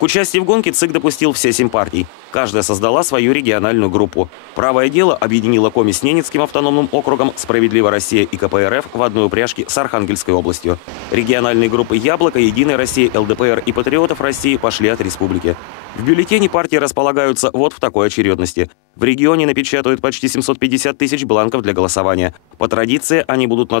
К участию в гонке ЦИК допустил все семь партий. Каждая создала свою региональную группу. «Правое дело» объединило Коми с Ненецким автономным округом, «Справедливая Россия» и КПРФ в одной упряжке с Архангельской областью. Региональные группы «Яблоко», «Единая Россия», ЛДПР и «Патриотов России» пошли от республики. В бюллетене партии располагаются вот в такой очередности. В регионе напечатают почти 750 тысяч бланков для голосования. По традиции они будут на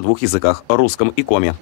двух языках – русском и коме.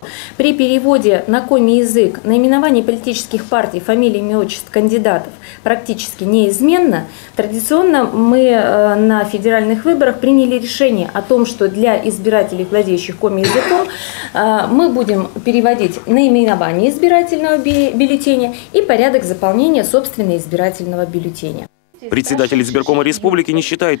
При переводе на коми язык наименований политических партий, фамилий, имя, отчеств кандидатов практически неизменно. Традиционно мы э, на федеральных выборах приняли решение о том, что для избирателей, владеющих коми языком, э, мы будем переводить наименование избирательного бюллетеня и порядок заполнения собственного избирательного бюллетеня. Председатель избиркома республики не считает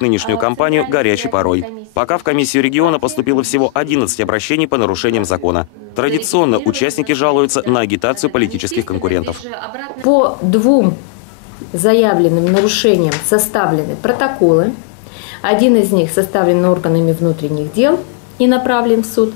нынешнюю кампанию горячей порой. Пока в комиссию региона поступило всего 11 обращений по нарушениям закона. Традиционно участники жалуются на агитацию политических конкурентов. По двум заявленным нарушениям составлены протоколы. Один из них составлен органами внутренних дел и направлен в суд.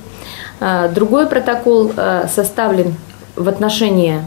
А, другой протокол а, составлен в отношении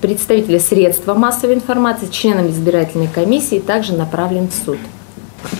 представителя средства массовой информации, членам избирательной комиссии, также направлен в суд.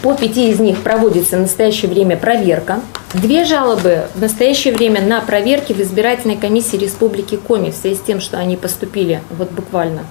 По пяти из них проводится в настоящее время проверка. Две жалобы в настоящее время на проверке в избирательной комиссии Республики Коми в связи с тем, что они поступили вот буквально.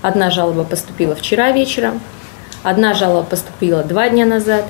Одна жалоба поступила вчера вечером, одна жалоба поступила два дня назад.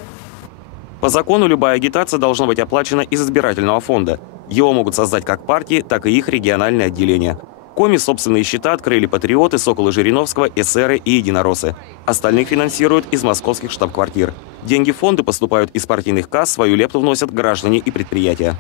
По закону любая агитация должна быть оплачена из избирательного фонда. Его могут создать как партии, так и их региональные отделения. Коми собственные счета открыли патриоты, Соколы Жириновского, эсеры и единороссы. Остальных финансируют из московских штаб-квартир. Деньги фонды поступают из партийных касс, свою лепту вносят граждане и предприятия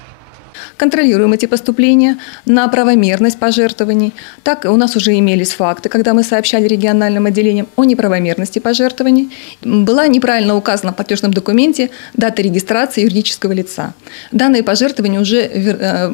контролируем эти поступления на правомерность пожертвований. Так у нас уже имелись факты, когда мы сообщали региональным отделениям о неправомерности пожертвований. Была неправильно указана в платежном документе дата регистрации юридического лица. Данные пожертвования уже э,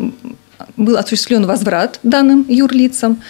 был осуществлен возврат данным юрлицам.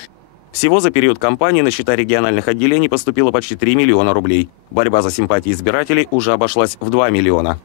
Всего за период кампании на счета региональных отделений поступило почти 3 миллиона рублей. Борьба за симпатии избирателей уже обошлась в 2 миллиона.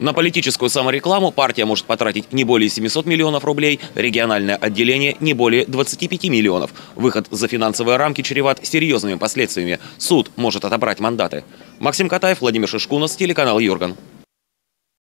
На политическую саморекламу партия может потратить не более 700 миллионов рублей, региональное отделение не более 25 миллионов. Выход за финансовые рамки чреват серьезными последствиями. Суд может отобрать мандаты. Максим Катаев, Владимир Шишкунов, телеканал «Юрган».